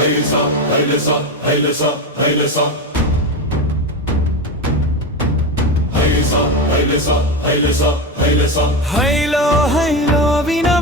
hayırsa, hayırsa, hayırsa, hayırsa. Hayırsa, hayırsa, hayırsa, hayırsa. Hayla, hayla, bina.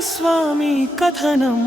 స్వామి కథనం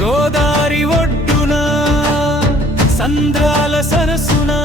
గోదారి ఒడ్డున సంద్రాల సరసునా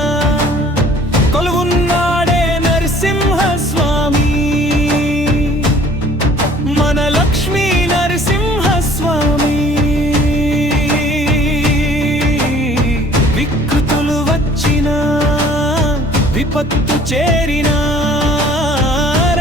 విపత్తు చేరినా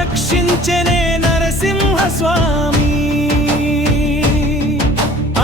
రక్షించనే నరసింహస్వామి.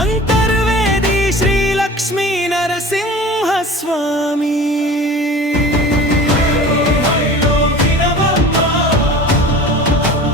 అంతర్వేది శ్రీ లక్ష్మీ నరసింహ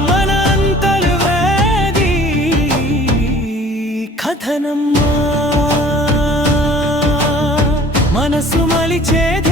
మన అంతర్వేది కథనమ్మా. మనసు మలిచేది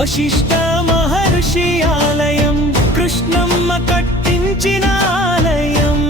ధ్యాన వశిష్ట మహర్షి ఆలయం కృష్ణమ్మ కట్టించిన ఆలయం.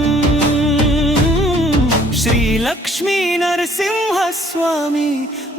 శ్రీ లక్ష్మీ నరసింహ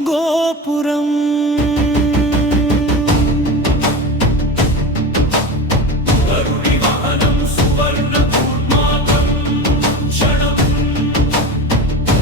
గోపురం.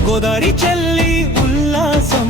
గోదారి చెల్లి ఉల్లాసం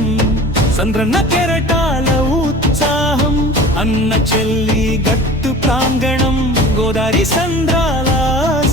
సంద్రన్న కెరటాల ఉత్సాహం. అన్న చెల్లి గట్టు ప్రాంగణం గోదారి సంద్రాల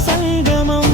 సంగమం.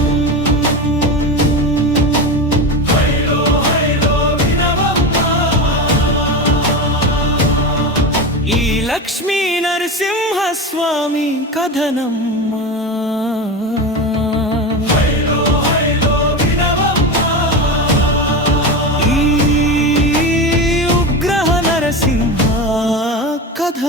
ఈ లక్ష్మీ నరసింహస్వామి కథనమ్మా.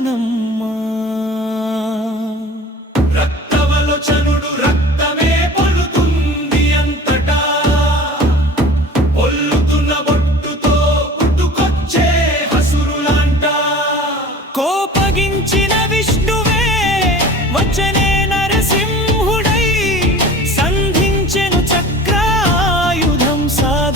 జ్ఞానమ్మా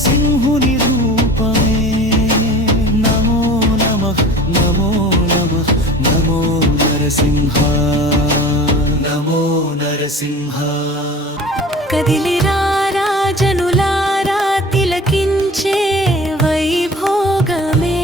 నరసింహుని రూపమే. నమో నమ నమో నమ నమో నరసింహ. నమో నరసింహ. కదిలిరా రాజనులారా తిలకించే వైభోగమే.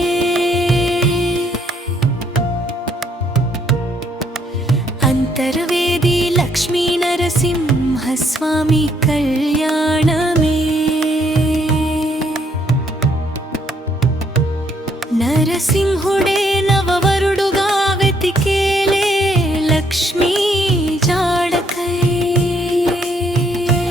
అంతర్వేది లక్ష్మీ నరసింహ స్వామి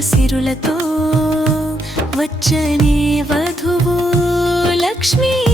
సిరులతో వచ్చనే వధువు లక్ష్మీ.